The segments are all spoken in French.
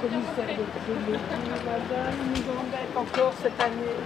commissaire de Crédit, madame, nous en mettre encore cette année.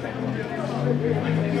Achat, ouais.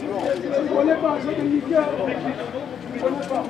Je ne connais pas, j'ai des milliards. Je ne connais pas.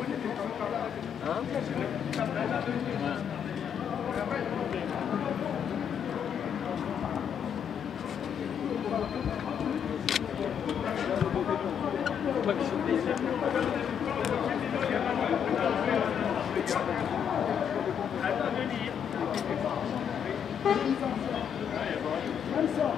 Même ça.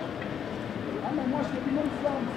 Ah, mais moi, je te dis même ça, je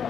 ça.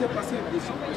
Laissez passer.